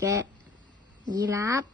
แกะยีราฟ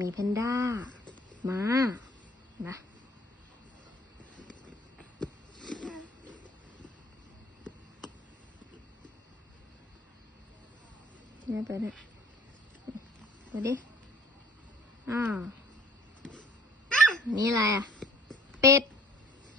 มีแพนด้ามานะเนี่ยเปิดเนี่ยเปิดดิ อ่า นี่อะไรอะ เป็ด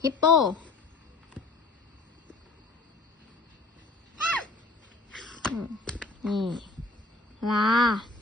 ฮิปโป นี่ ลา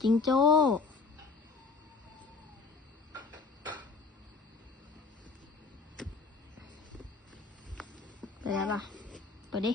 จิงโจ้ เปิดแล้วป่ะเปิดดิ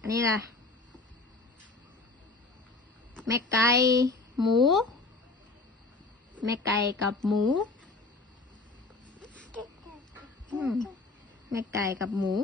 อันนี้ล่ะ แม่ไก่หมู แม่ไก่กับหมู แม่ไก่กับหมู